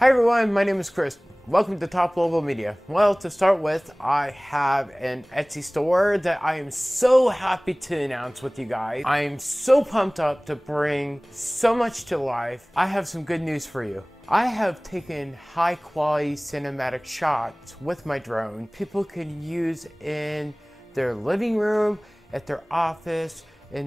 Hi everyone, my name is Chris. Welcome to Top Level Media. Well, to start with, I have an Etsy store that I am so happy to announce with you guys. I am so pumped up to bring so much to life. I have some good news for you. I have taken high quality cinematic shots with my drone. People can use in their living room, at their office, in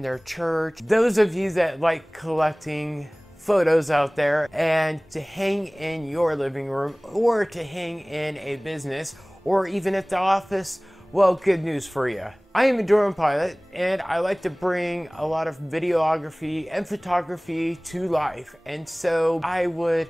their church. Those of you that like collecting photos out there and to hang in your living room or to hang in a business or even at the office, well, good news for you. I am a drone pilot and I like to bring a lot of videography and photography to life. And so I would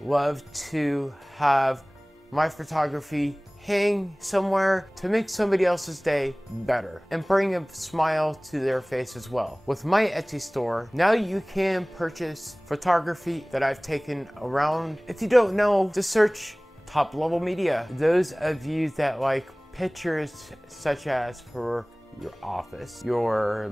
love to have my photography hang somewhere to make somebody else's day better and bring a smile to their face as well. With my Etsy store, now you can purchase photography that I've taken around. If you don't know, just search top level media. Those of you that like pictures such as for your office, your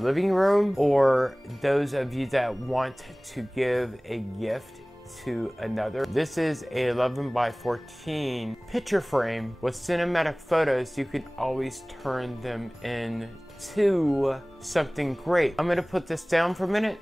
living room, or those of you that want to give a gift to another. This is a 11 by 14 picture frame with cinematic photos. You can always turn them into something great. I'm gonna put this down for a minute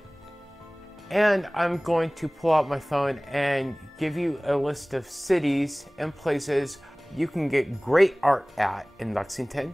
and I'm going to pull out my phone and give you a list of cities and places you can get great art at in Lexington,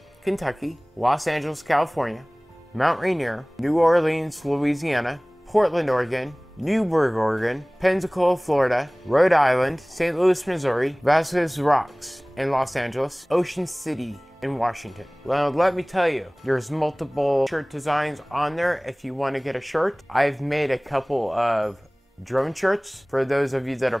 Kentucky, Los Angeles, California, Mount Rainier, New Orleans, Louisiana, Portland, Oregon, Newberg, Oregon, Pensacola, Florida, Rhode Island, St. Louis, Missouri, Vasquez Rocks in Los Angeles, Ocean City in Washington. Well, let me tell you, there's multiple shirt designs on there if you want to get a shirt. I've made a couple of drone shirts for those of you that are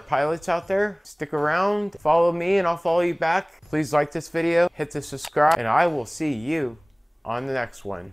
pilots out there. Stick around, follow me and I'll follow you back. Please like this video, hit the subscribe, and I will see you on the next one.